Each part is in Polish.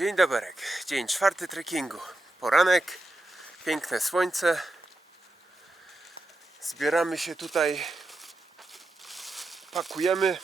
Dzień doberek. Dzień czwarty trekkingu. Poranek, piękne słońce. Zbieramy się tutaj, pakujemy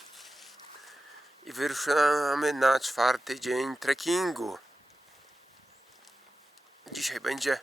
i wyruszamy na czwarty dzień trekkingu. Dzisiaj będzie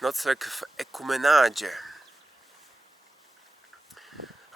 nocleg w Ekumenadzie.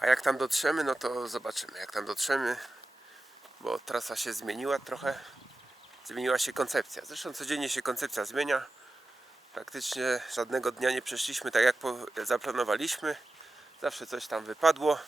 A jak tam dotrzemy, no to zobaczymy. Jak tam dotrzemy, bo trasa się zmieniła trochę zmieniła się koncepcja. Zresztą codziennie się koncepcja zmienia. Praktycznie żadnego dnia nie przeszliśmy tak jak zaplanowaliśmy. Zawsze coś tam wypadło.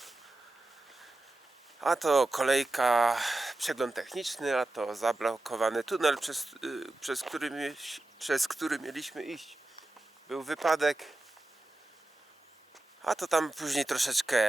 A to kolejka, przegląd techniczny, a to zablokowany tunel, przez, y, przez, który, przez który mieliśmy iść. Był wypadek. A to tam później troszeczkę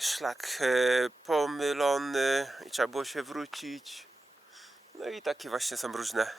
szlak e, pomylony i trzeba było się wrócić. No i takie właśnie są różne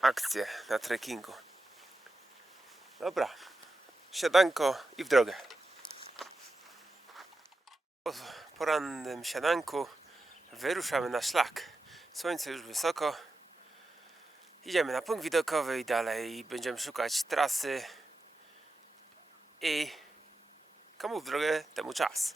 akcje na trekkingu. Dobra, siadanko i w drogę. Po porannym siadanku wyruszamy na szlak. Słońce już wysoko. Idziemy na punkt widokowy i dalej będziemy szukać trasy i komu w drogę, temu czas.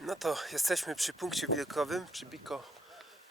No to jesteśmy przy punkcie widokowym, przy Biko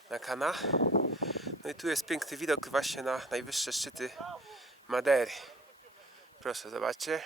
na Kana. No i tu jest piękny widok właśnie na najwyższe szczyty Madery. Proszę, zobaczcie.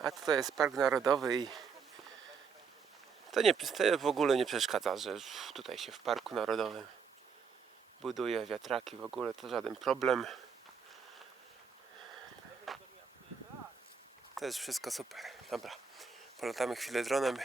A tutaj jest Park Narodowy i to, nie, to w ogóle nie przeszkadza, że tutaj się w Parku Narodowym buduje wiatraki w ogóle, to żaden problem. To jest wszystko super. Dobra, polatamy chwilę dronem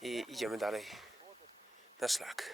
i idziemy dalej na szlak.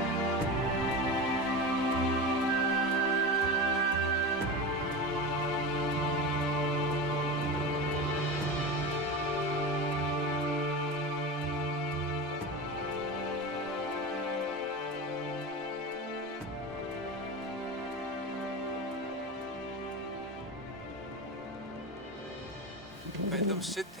Będą szczyty.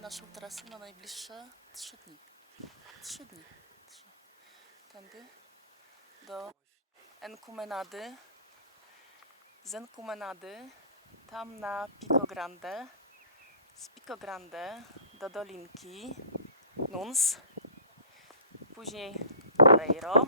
naszą trasę na najbliższe 3 dni. 3 dni. Trzy. tędy do Enkumenady. Z Enkumenady tam na Pico Grande. Z Pico Grande do Dolinki Nuns. Później Reiro,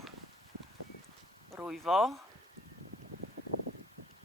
Rujwo,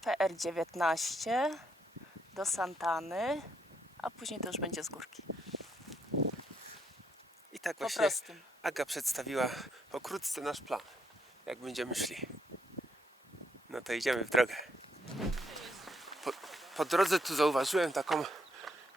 PR19 do Santany, a później to już będzie z górki. I tak Po właśnie prostu. Aga przedstawiła pokrótce nasz plan, jak będziemy szli. No to idziemy w drogę. Po, po drodze tu zauważyłem taką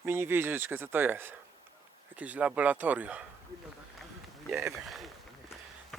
mini wieżyczkę, co to jest? Jakieś laboratorium. Nie wiem.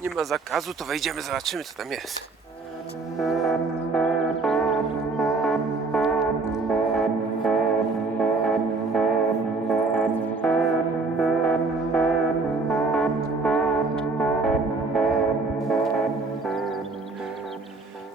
Nie ma zakazu, to wejdziemy, zobaczymy co tam jest.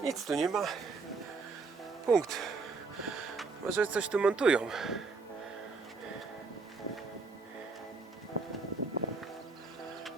Nic tu nie ma. Punkt. Może coś tu montują.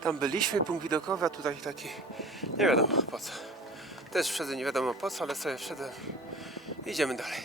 Tam byliśmy, punkt widokowy, a tutaj taki nie wiadomo po co. Też wszedłem nie wiadomo po co, ale sobie wszedłem. Idziemy dalej.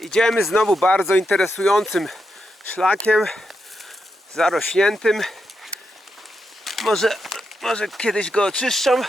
Idziemy znowu bardzo interesującym szlakiem, zarośniętym. Może, może kiedyś go oczyszczą,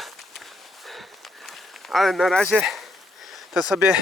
ale na razie to sobie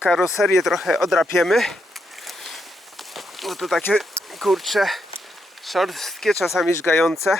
karoserię trochę odrapiemy. Bo to takie kurcze szorstkie, czasami żgające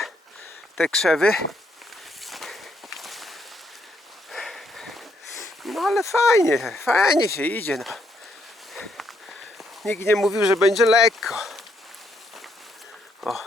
te krzewy. No ale fajnie, fajnie się idzie. No. Nikt nie mówił, że będzie lekko. O.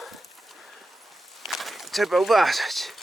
Trzeba uważać.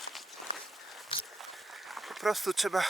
Prostu trzeba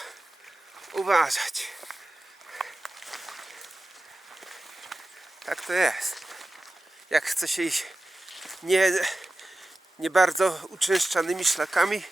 uważać. Tak to jest. Jak chce się iść nie, nie bardzo uczęszczanymi szlakami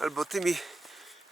albo tymi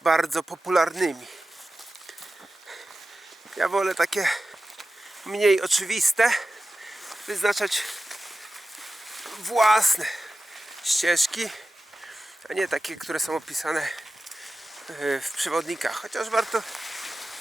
bardzo popularnymi. Ja wolę takie mniej oczywiste wyznaczać własne ścieżki, a nie takie, które są opisane w przewodnikach. Chociaż warto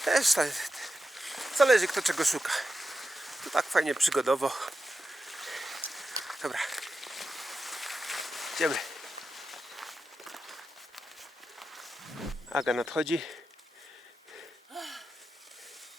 też zależy kto czego szuka. To tak fajnie przygodowo. Dobra. Idziemy. Aga nadchodzi.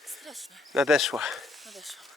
Straszne. Nadeszła. Nadeszła.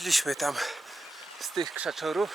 Szliśmy tam z tych krzaczorów.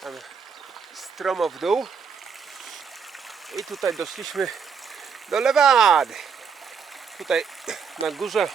Tam stromo w dół. I tutaj doszliśmy do Lewady. Tutaj na górze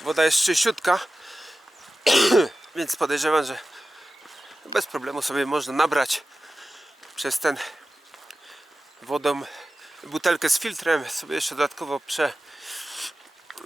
woda jest czyściutka. Więc podejrzewam, że bez problemu sobie można nabrać przez ten wodą butelkę z filtrem sobie jeszcze dodatkowo prze,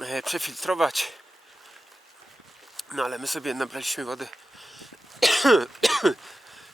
e, przefiltrować no ale my sobie nabraliśmy wody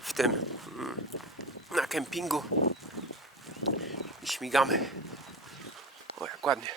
w tym na kempingu i śmigamy. O jak ładnie.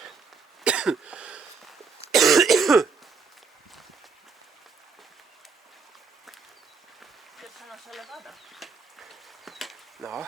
Pierwsza nasza lewada. No,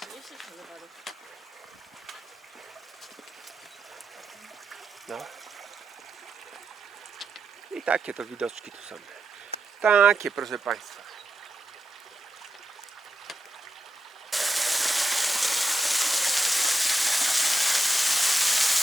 Przynieśliśmy lewadę. no. I takie to widoczki tu są. Takie proszę Państwa.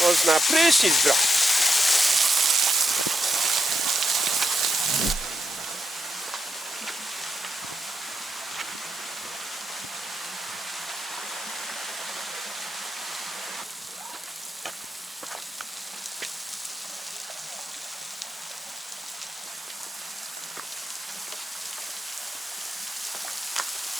Można prysznic brać.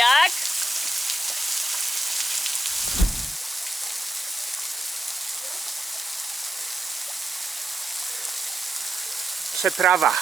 Jak? Przeprawa.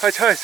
Chodź, chodź.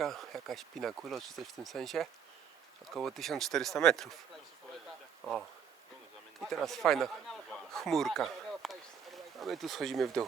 Górka, jakaś pinakulo czy coś w tym sensie. Około 1400 metrów. O. I teraz fajna chmurka. A my tu schodzimy w dół.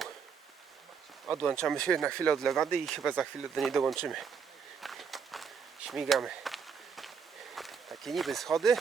Odłączamy się na chwilę od lewady i chyba za chwilę do niej dołączymy. Śmigamy. Takie niby schody.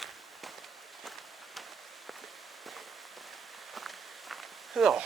No.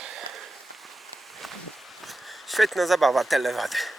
Świetna zabawa te lewady.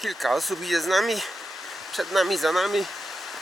Kilka osób idzie z nami, przed nami, za nami.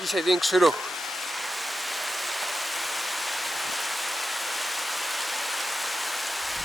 Dzisiaj większy ruch.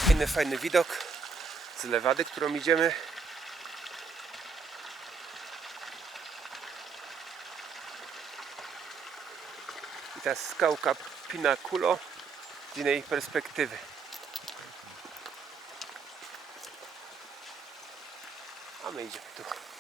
Fajny, fajny widok z lewady, którą idziemy. I ta skałka Pinaculo z innej perspektywy. A my idziemy tu.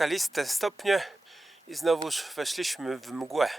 Skaliste stopnie i znowuż weszliśmy w mgłę.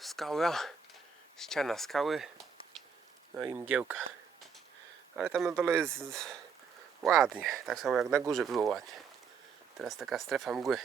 skała, ściana skały, no i mgiełka. Ale tam na dole jest ładnie, tak samo jak na górze było ładnie. Teraz taka strefa mgły.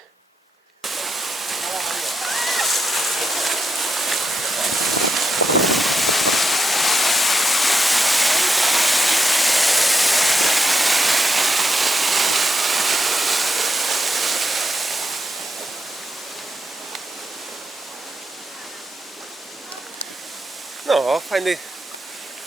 No, fajny,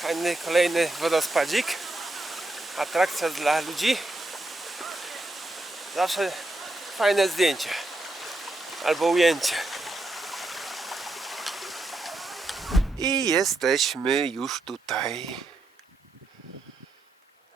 fajny kolejny wodospadzik. Atrakcja dla ludzi. Zawsze fajne zdjęcie. Albo ujęcie. I jesteśmy już tutaj.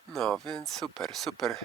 No, więc super, super.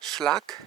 Szlak.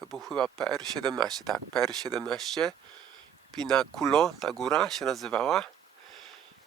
To był chyba PR17, tak, PR17. Pinaculo, ta góra się nazywała.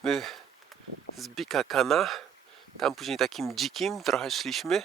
My z Bikakana, tam później takim dzikim trochę szliśmy.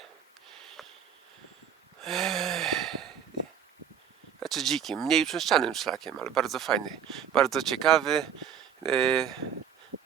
Znaczy dzikim, mniej uczęszczanym szlakiem, ale bardzo fajny, bardzo ciekawy. Eee,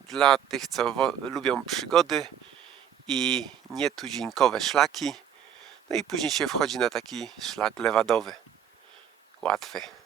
Dla tych, co lubią przygody i nietuzinkowe szlaki. No i później się wchodzi na taki szlak lewadowy. Łatwy.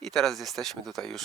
I teraz jesteśmy tutaj już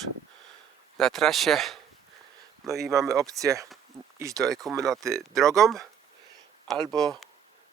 na trasie. No i mamy opcję iść do Ekumenaty drogą albo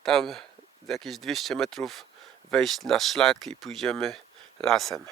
tam jakieś 200 metrów wejść na szlak i pójdziemy lasem.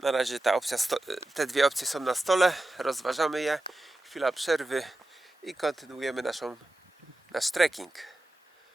Na razie ta opcja te dwie opcje są na stole, rozważamy je. Chwila przerwy i kontynuujemy naszą, nasz trekking.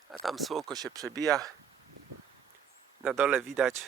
A tam słonko się przebija. Na dole widać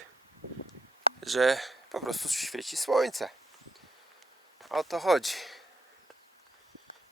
że po prostu świeci słońce. O to chodzi.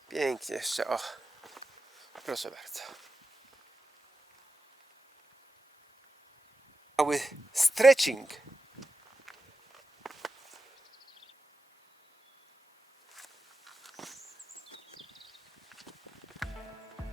Pięknie jeszcze, o. Proszę bardzo. Mały stretching.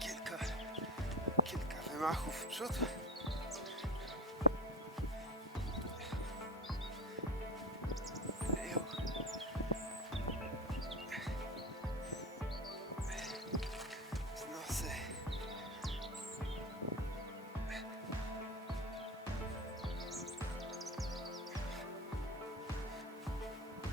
Kilka, kilka wymachów w przód.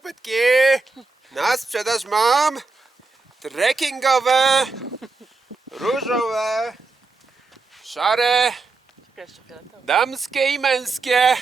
Skarpetki! Na sprzedaż mam! Trekkingowe! Różowe! Szare! Damskie i męskie.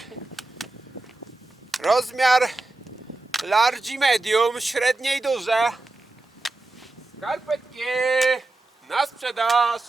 Rozmiar Large i medium, średnie i duże. Skarpetki na sprzedaż.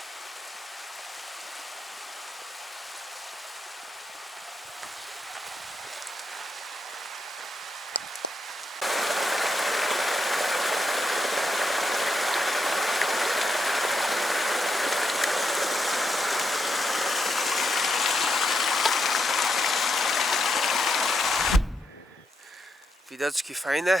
Widoczki fajne.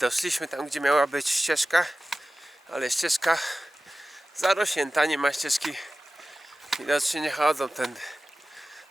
Doszliśmy tam, gdzie miała być ścieżka, ale ścieżka zarośnięta, nie ma ścieżki. Widocznie nie chodzą ten.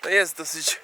No jest dosyć,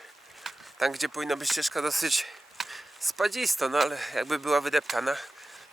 tam gdzie powinna być ścieżka, dosyć spadzisto, no ale jakby była wydeptana.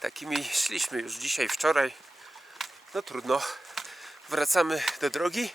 Takimi szliśmy już dzisiaj, wczoraj. No trudno. Wracamy do drogi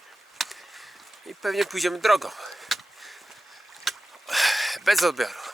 i pewnie pójdziemy drogą. Bez odbioru.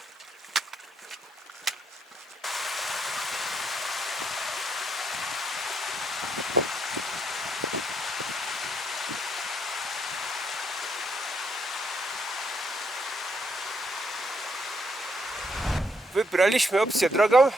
Wybraliśmy opcję drogą,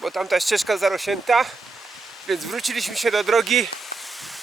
bo tamta ścieżka zarośnięta, więc wróciliśmy się do drogi,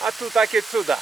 a tu takie cuda.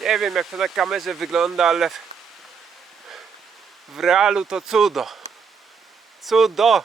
Nie wiem jak to na kamerze wygląda, ale w- realu to cudo. Cudo!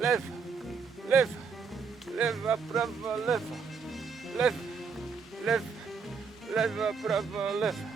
Lewa, lewa, lewa, prawa, lewa, lewa, lewa, lewa, prawa, lewa,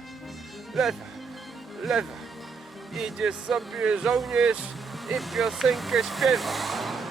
lewa, lewa. Idzie sobie żołnierz i piosenkę śpiewa.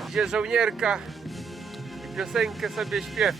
Idzie żołnierka i piosenkę sobie śpiewa.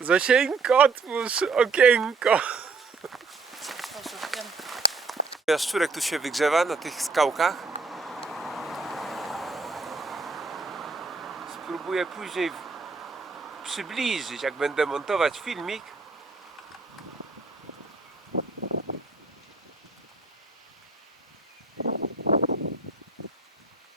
Zosieńko, otwórz okienko. Jaszczurek tu się wygrzewa na tych skałkach. Spróbuję później przybliżyć, jak będę montować filmik.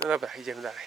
No dobra, idziemy dalej.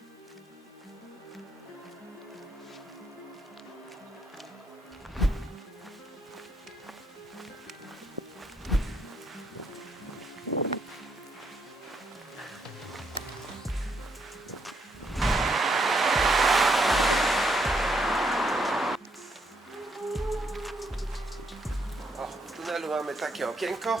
O, tunelu mamy takie okienko.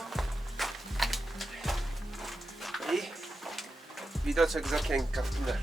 Widoczek z okienka w tunelu.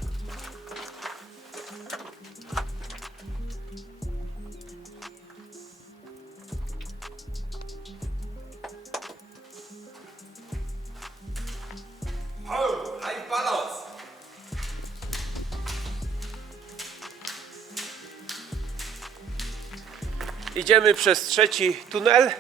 Idziemy przez trzeci tunel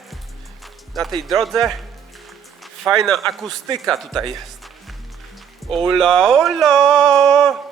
na tej drodze. Fajna akustyka tutaj jest. Ola, ola!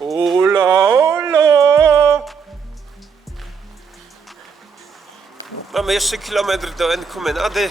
Ola, ola! Mamy jeszcze kilometr do Enkumenady.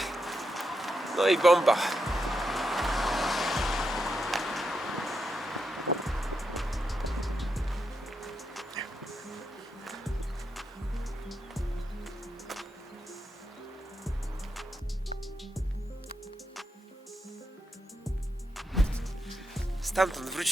No i bomba.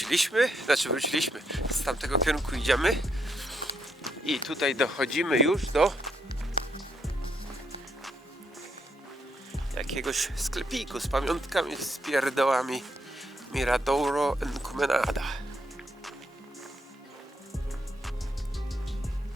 Wróciliśmy, znaczy wróciliśmy, z tamtego kierunku idziemy i tutaj dochodzimy już do jakiegoś sklepiku z pamiątkami, z pierdołami Miradouro Encumenada.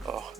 O.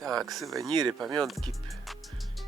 Tak, suweniry, pamiątki,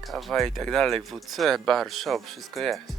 kawa i tak dalej, WC, bar, shop, wszystko jest.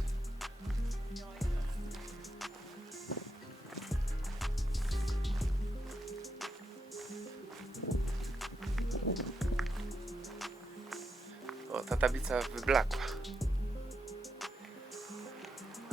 Wyblakła.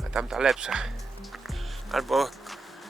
A tamta lepsza. Albo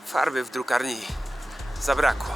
farby w drukarni zabrakło.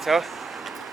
I co?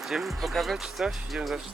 Idziemy po kawę czy coś? Idziemy zacząć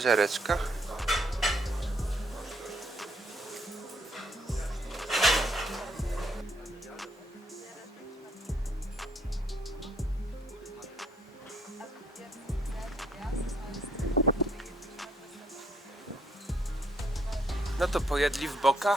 wyżereczka. No to pojedli w Boka.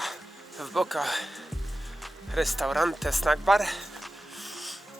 W Boka restaurante, snack bar.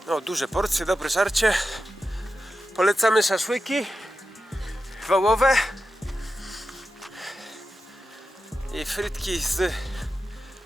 No, duże porcje, dobre żarcie. Polecamy szaszłyki wołowe frytki z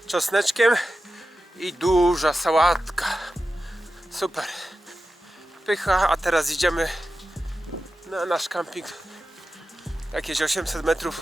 czosneczkiem i duża sałatka. Super. Pycha, a teraz idziemy na nasz camping jakieś 800 metrów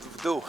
w dół.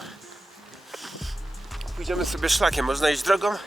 Pójdziemy sobie szlakiem, można iść drogą,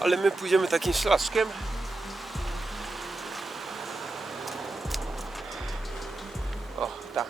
ale my pójdziemy takim szlaczkiem. O, tam.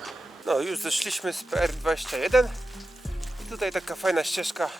No, już zeszliśmy z PR21. Tutaj taka fajna ścieżka.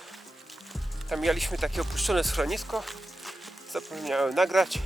Tam mieliśmy takie opuszczone schronisko. Zapomniałem nagrać.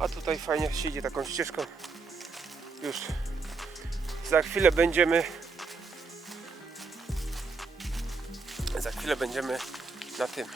A tutaj fajnie się idzie taką ścieżką. Już za chwilę będziemy za chwilę będziemy na tym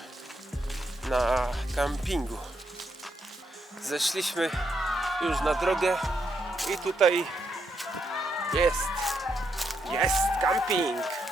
na campingu zeszliśmy już na drogę i tutaj jest jest camping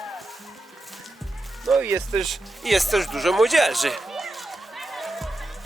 no i jest też jest też dużo młodzieży.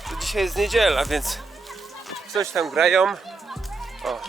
To dzisiaj jest niedziela więc coś tam grają. O.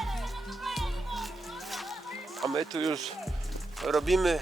a my tu już robimy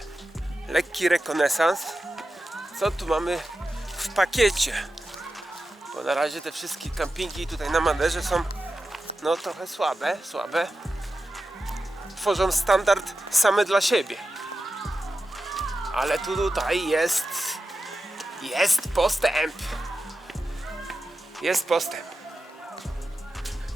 lekki rekonesans. Co tu mamy w pakiecie? Bo na razie te wszystkie kampingi tutaj na Maderze są no trochę słabe, słabe. Tworzą standard same dla siebie ale tu tutaj jest jest postęp. Jest postęp.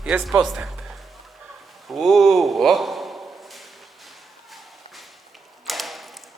Jest postęp. Uuu,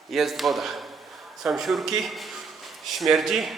jest woda. Są siurki śmierdzi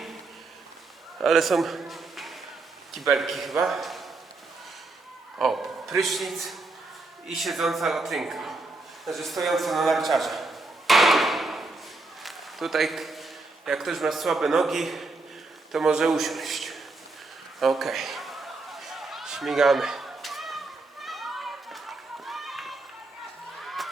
ale są kibelki chyba. O, prysznic i siedząca latrynka znaczy stojąca na narciarze tutaj jak ktoś ma słabe nogi to może usiąść. Ok śmigamy.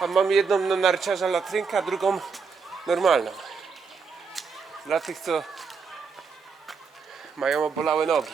Tam mamy jedną na narciarza latrynkę a drugą normalną. Dla tych co mają obolałe nogi.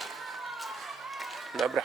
Dobra.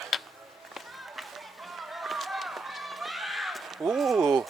Uuu,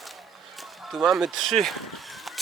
tu mamy trzy,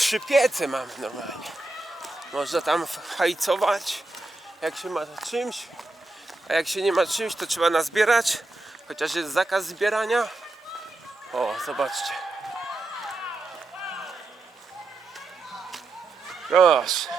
trzy piece mamy normalnie. Można tam hajcować, jak się ma czymś, a jak się nie ma czymś, to trzeba nazbierać, chociaż jest zakaz zbierania. O, zobaczcie. Proszę.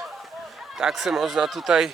Tak se można tutaj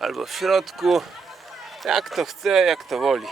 albo w środku, Jak to chce, jak to woli.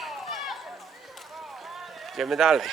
Idziemy dalej.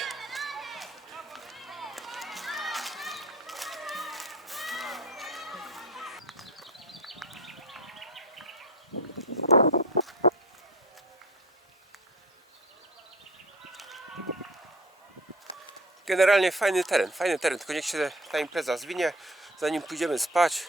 Generalnie fajny teren, fajny teren, tylko niech się ta impreza zwinie, zanim pójdziemy spać.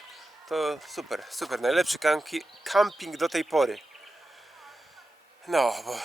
To super, super, najlepszy kampi- camping do tej pory. No, bo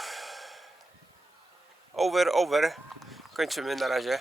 over, over. Kończymy na razie.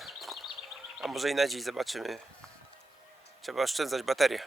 A może i na dziś zobaczymy. Trzeba oszczędzać baterię.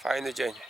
Fajny dzień.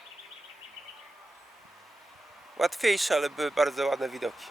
Łatwiejsze, ale były bardzo ładne widoki.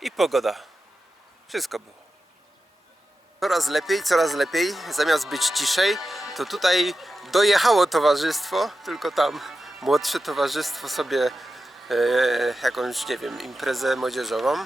I pogoda. Wszystko było. Coraz lepiej, coraz lepiej. Zamiast być ciszej, to tutaj dojechało towarzystwo, tylko tam młodsze towarzystwo sobie e, jakąś, nie wiem, imprezę młodzieżową.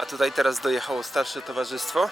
A tutaj teraz dojechało starsze towarzystwo.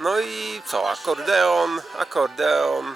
No i co? Akordeon, akordeon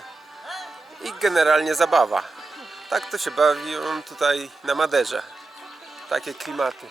i generalnie zabawa. Tak to się bawią tutaj na Maderze. Takie klimaty.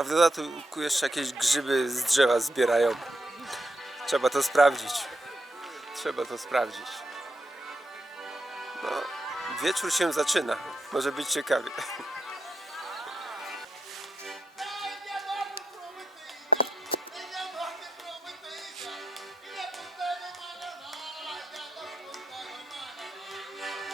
A w dodatku jeszcze jakieś grzyby z drzewa zbierają. Trzeba to sprawdzić. Trzeba to sprawdzić. No, wieczór się zaczyna. Może być ciekawie.